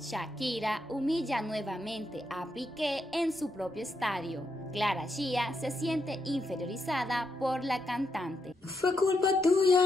Shakira humilla nuevamente a Piqué en su propio estadio. Clara Chia se siente inferiorizada por la cantante. Fue culpa tuya,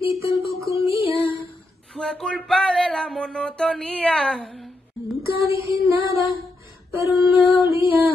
ni tampoco mía. Fue culpa de la monotonía. Nunca dije nada, pero me dolía.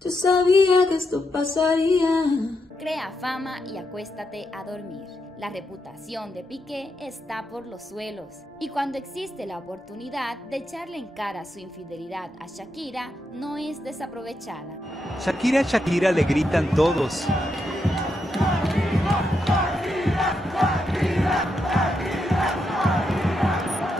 Yo sabía que esto pasaría. Crea fama y acuéstate a dormir. La reputación de Piqué está por los suelos y cuando existe la oportunidad de echarle en cara su infidelidad a Shakira, no es desaprovechada. Shakira, Shakira le gritan todos.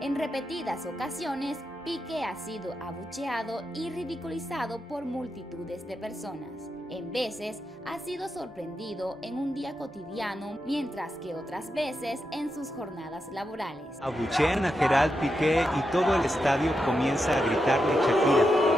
En repetidas ocasiones, Piqué ha sido abucheado y ridiculizado por multitudes de personas. En veces ha sido sorprendido en un día cotidiano, mientras que otras veces en sus jornadas laborales. Abuchean a Gerald Piqué y todo el estadio comienza a gritarle Shakira.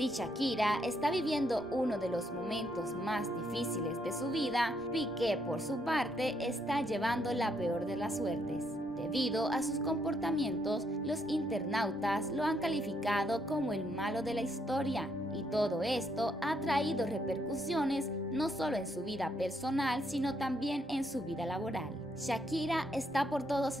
Si Shakira está viviendo uno de los momentos más difíciles de su vida, Piqué por su parte está llevando la peor de las suertes. Debido a sus comportamientos, los internautas lo han calificado como el malo de la historia y todo esto ha traído repercusiones no solo en su vida personal, sino también en su vida laboral. Shakira está por todos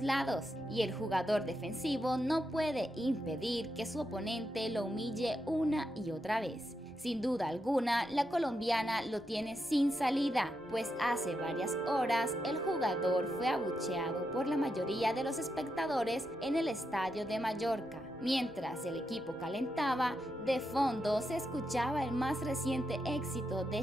lados y el jugador defensivo no puede impedir que su oponente lo humille una y otra vez. Sin duda alguna, la colombiana lo tiene sin salida, pues hace varias horas el jugador fue abucheado por la mayoría de los espectadores en el estadio de Mallorca. Mientras el equipo calentaba, de fondo se escuchaba el más reciente éxito de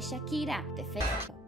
Shakira.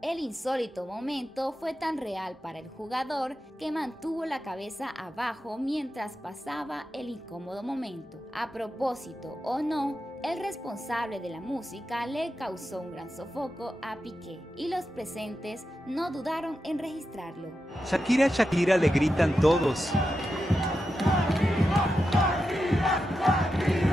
El insólito momento fue tan real para el jugador que mantuvo la cabeza abajo mientras pasaba el incómodo momento. A propósito o no, el responsable de la música le causó un gran sofoco a Piqué y los presentes no dudaron en registrarlo. Shakira, Shakira le gritan todos.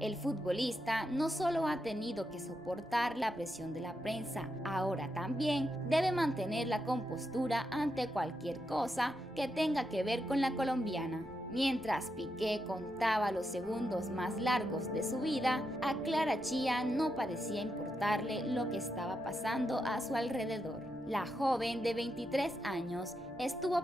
El futbolista no solo ha tenido que soportar la presión de la prensa, ahora también debe mantener la compostura ante cualquier cosa que tenga que ver con la colombiana. Mientras Piqué contaba los segundos más largos de su vida, a Clara Chía no parecía importarle lo que estaba pasando a su alrededor. La joven de 23 años estuvo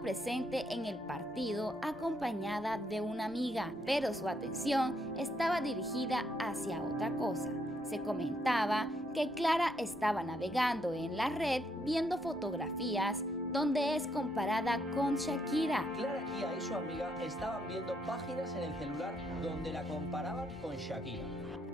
presente en el partido acompañada de una amiga, pero su atención estaba dirigida hacia otra cosa. Se comentaba que Clara estaba navegando en la red viendo fotografías donde es comparada con Shakira. Clara Kia y su amiga estaban viendo páginas en el celular donde la comparaban con Shakira.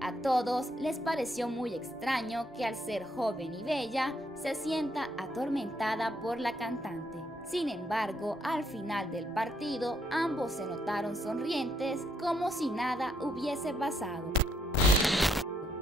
A todos les pareció muy extraño que al ser joven y bella se sienta atormentada por la cantante. Sin embargo, al final del partido ambos se notaron sonrientes como si nada hubiese pasado.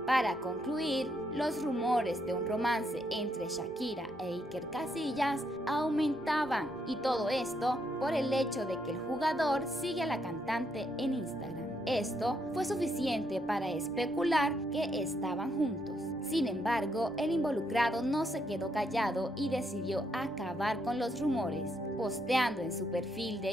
Para concluir, los rumores de un romance entre Shakira e Iker Casillas aumentaban y todo esto por el hecho de que el jugador sigue a la cantante en Instagram. Esto fue suficiente para especular que estaban juntos. Sin embargo, el involucrado no se quedó callado y decidió acabar con los rumores, posteando en su perfil de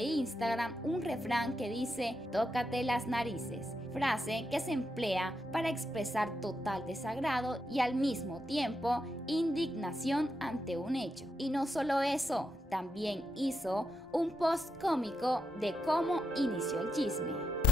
Instagram un refrán que dice tócate las narices, frase que se emplea para expresar total desagrado y al mismo tiempo indignación ante un hecho. Y no solo eso, también hizo un post cómico de cómo inició el chisme.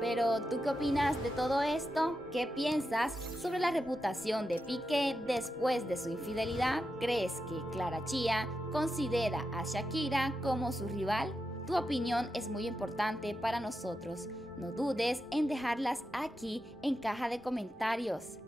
Pero, ¿tú qué opinas de todo esto? ¿Qué piensas sobre la reputación de Piqué después de su infidelidad? ¿Crees que Clara Chía considera a Shakira como su rival? Tu opinión es muy importante para nosotros. No dudes en dejarlas aquí en caja de comentarios.